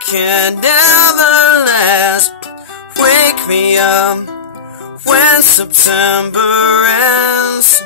can never last. Wake me up when September ends.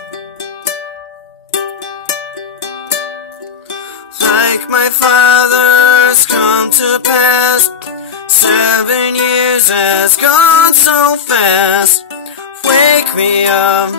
Like my father's come to pass, seven years has gone so fast. Wake me up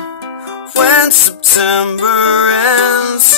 when September ends.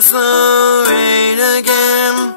Comes the rain again,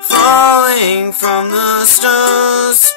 falling from the stars,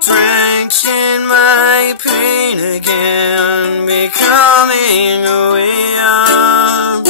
drenching my pain again, becoming who we are.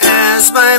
As my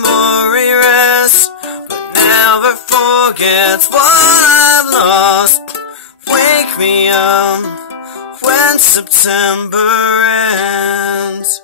memory rests, but never forgets what I've lost. Wake me up when September ends.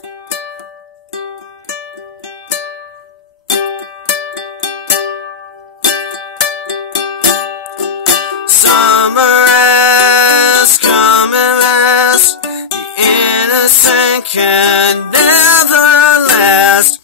Summer has come and passed. The innocent can never last.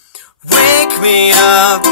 Wake me up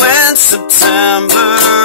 when September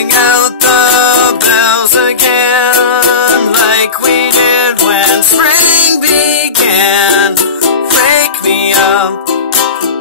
Ring out the bells again, like we did when spring began. Wake me up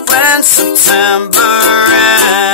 when September ends.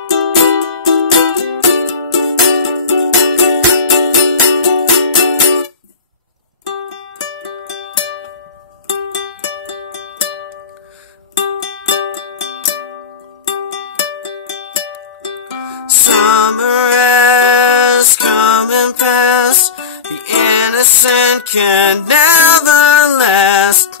Innocent can never last.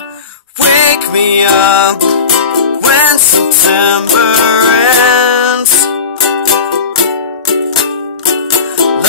Wake me up when September ends.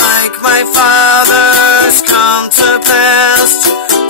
Like my father's come to pass.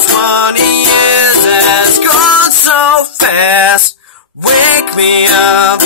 Twenty years has gone so fast. Wake me up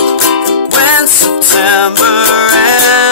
when September ends.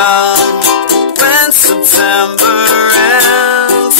When September ends.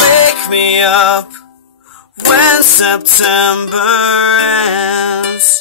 Wake me up when September ends.